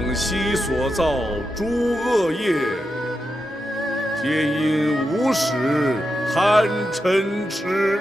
往昔所造诸恶业，皆因无始贪嗔痴。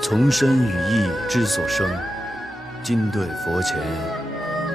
从身语意之所生，今对佛前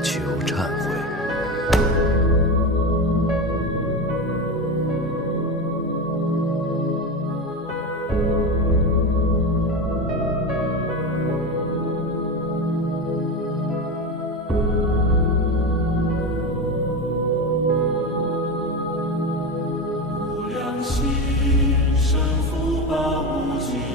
求忏悔。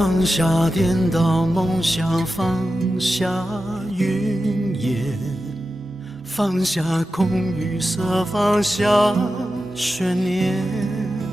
放下颠倒梦想，放下云烟，放下空与色，放下悬念。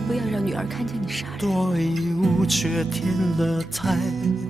不要让女儿看见你杀人。多一物却添了太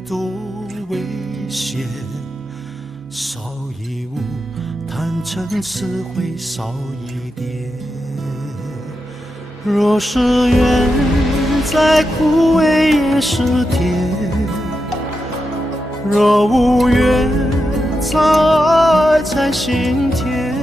多危险，少一物贪嗔痴会少一点。若是缘，再苦味也是甜；若无缘，藏爱在心田。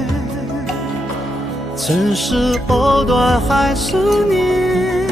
真是藕断还是念，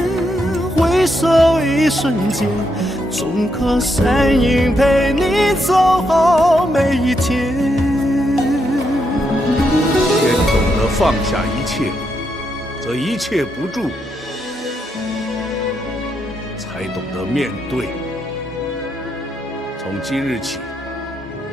回首一瞬间，总可身影陪你走好每一天。先懂得放下一切。则一切不住，才懂得面对。从今日起，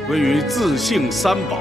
归于自性三宝：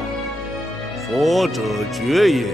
佛者觉也，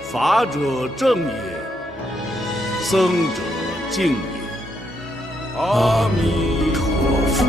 法者正也，僧者净也。阿弥陀佛。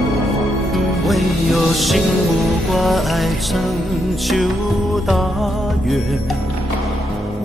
唯有心无挂碍，成就大愿。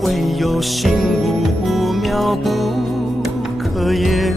唯有心无妙不可言，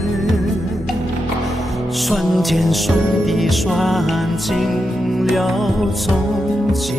算天算地算尽了终结，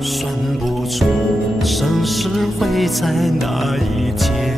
算不出生死会在哪一天。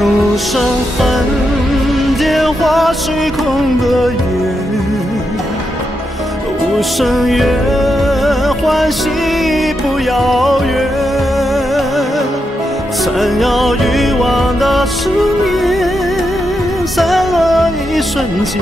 无声恨电化虚空的缘，无声缘欢喜不遥远。闪耀欲望的思念，散了一瞬间，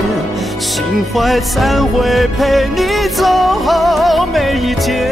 心怀忏悔，陪你走好每一天。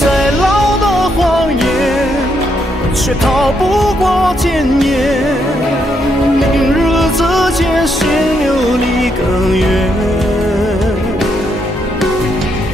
再老的谎言，却逃不过检验。明日之间，心流离更远。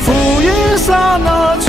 浮云刹那间，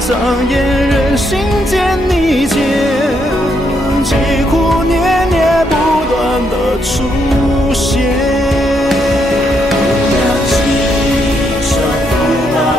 障眼。心间逆见，疾苦念的出现。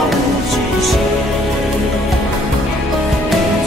无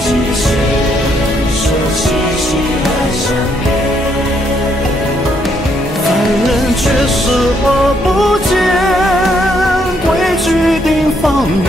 极限，说相连。凡人却视而不见，规矩定方圆。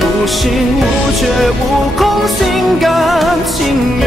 无心无觉无空，心甘情愿，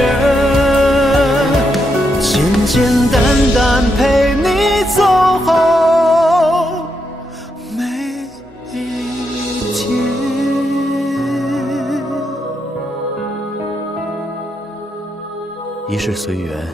一世随缘，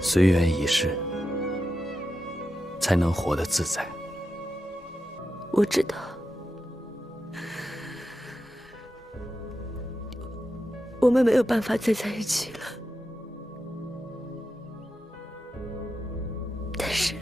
随缘一世，才能活得自在。我知道。我们没有办法再在一起了，但是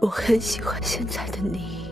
我很喜欢现在的你。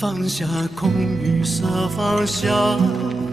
放下空与色，放下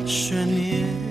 悬念。